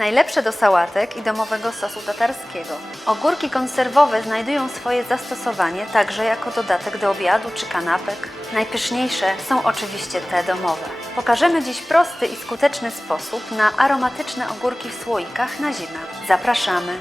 Najlepsze do sałatek i domowego sosu tatarskiego. Ogórki konserwowe znajdują swoje zastosowanie także jako dodatek do obiadu czy kanapek. Najpyszniejsze są oczywiście te domowe. Pokażemy dziś prosty i skuteczny sposób na aromatyczne ogórki w słoikach na zimę. Zapraszamy!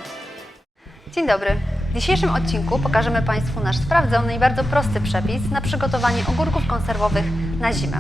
Dzień dobry. W dzisiejszym odcinku pokażemy Państwu nasz sprawdzony i bardzo prosty przepis na przygotowanie ogórków konserwowych na zimę.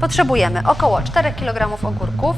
Potrzebujemy około 4 kg ogórków,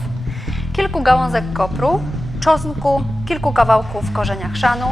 kilku gałązek kopru, czosnku, kilku kawałków korzenia chrzanu,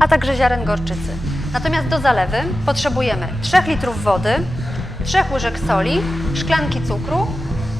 a także ziaren gorczycy. Natomiast do zalewy potrzebujemy 3 litrów wody, 3 łyżek soli, szklanki cukru,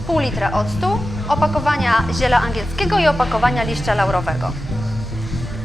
pół litra octu, opakowania ziela angielskiego i opakowania liścia laurowego.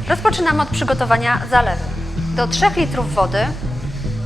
Rozpoczynamy od przygotowania zalewy. Do 3 litrów wody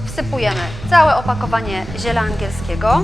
wsypujemy całe opakowanie ziela angielskiego,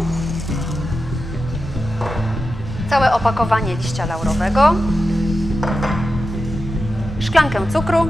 całe opakowanie liścia laurowego, szklankę cukru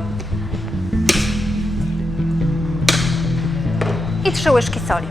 i 3 łyżki soli.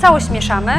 Całość mieszamy,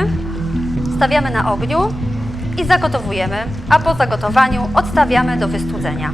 stawiamy na ogniu i zagotowujemy, a po zagotowaniu odstawiamy do wystudzenia.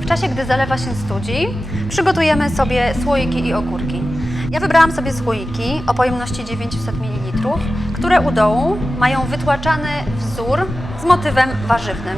W czasie, gdy zalewa się studzi, przygotujemy sobie słoiki i ogórki. Ja wybrałam sobie słoiki o pojemności 900 ml, które u dołu mają wytłaczany wzór z motywem warzywnym.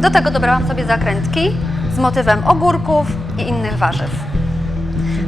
Do tego dobrałam sobie zakrętki z motywem ogórków i innych warzyw.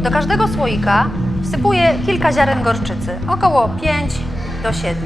Do każdego słoika wsypuję kilka ziaren gorczycy, około 5 do 7.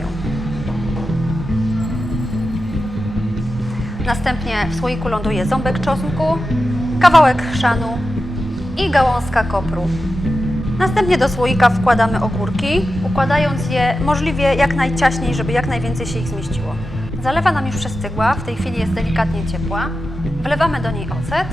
Następnie w słoiku ląduje ząbek czosnku, kawałek chrzanu i gałązka kopru. Następnie do słoika wkładamy ogórki, układając je możliwie jak najciaśniej, żeby jak najwięcej się ich zmieściło. Zalewa nam już przestygła, w tej chwili jest delikatnie ciepła. Wlewamy do niej ocet.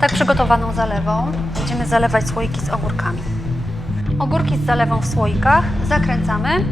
Tak przygotowaną zalewą będziemy zalewać słoiki z ogórkami. Ogórki z zalewą w słoikach zakręcamy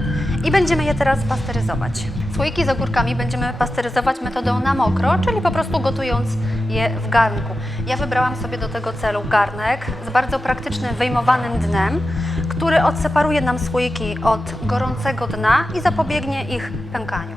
i będziemy je teraz pasteryzować. Słoiki z ogórkami będziemy pasteryzować metodą na mokro, czyli po prostu gotując je w garnku. Ja wybrałam sobie do tego celu garnek z bardzo praktycznym wyjmowanym dnem, który odseparuje nam słoiki od gorącego dna i zapobiegnie ich pękaniu.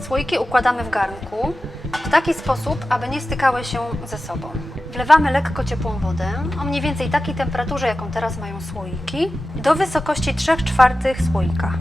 Słoiki układamy w garnku w taki sposób, aby nie stykały się ze sobą. Wlewamy lekko ciepłą wodę o mniej więcej takiej temperaturze, jaką teraz mają słoiki, do wysokości 3 czwartych słoika.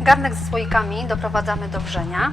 Garnek ze słoikami doprowadzamy do wrzenia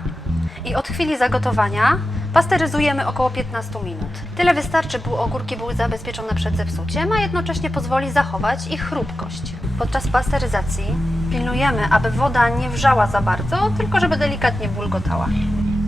i od chwili zagotowania pasteryzujemy około 15 minut. Tyle wystarczy, by ogórki były zabezpieczone przed zepsuciem, a jednocześnie pozwoli zachować ich chrupkość. Podczas pasteryzacji pilnujemy, aby woda nie wrzała za bardzo, tylko żeby delikatnie bulgotała.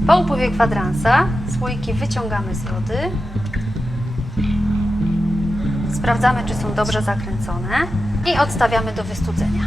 Po upływie kwadransa słoiki wyciągamy z wody. Sprawdzamy, czy są dobrze zakręcone i odstawiamy do wystudzenia.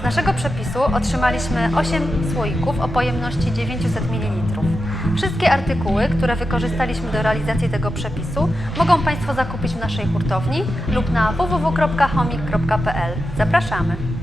Z naszego przepisu otrzymaliśmy 8 słoików o pojemności 900 ml. Wszystkie artykuły, które wykorzystaliśmy do realizacji tego przepisu, mogą Państwo zakupić w naszej hurtowni lub na www.homik.pl. Zapraszamy!